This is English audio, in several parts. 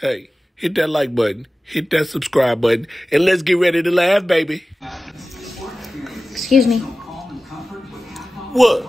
Hey, hit that like button, hit that subscribe button, and let's get ready to laugh, baby. Excuse me. What?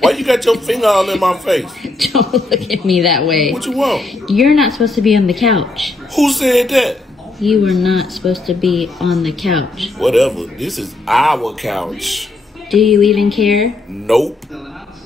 Why you got your finger all in my face? Don't look at me that way. What you want? You're not supposed to be on the couch. Who said that? You were not supposed to be on the couch. Whatever. This is our couch. Do you even care? Nope.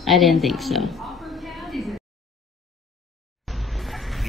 I didn't think so.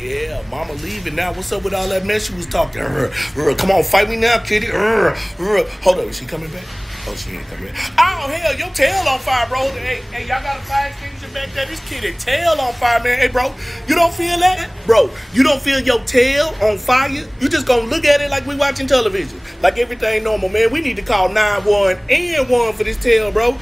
Yeah, mama leaving now. What's up with all that mess you was talking? Come on, fight me now, kitty. Hold up, is she coming back? Oh, she ain't coming back. Oh, hell, your tail on fire, bro. Hey, hey, y'all got a fire extinguisher back there? This kitty tail on fire, man. Hey, bro, you don't feel that? Bro, you don't feel your tail on fire? You just gonna look at it like we watching television. Like everything normal, man. We need to call 911 and 1 for this tail, bro.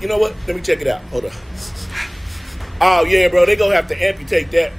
You know what? Let me check it out. Hold up. Oh, yeah, bro. They gonna have to amputate that.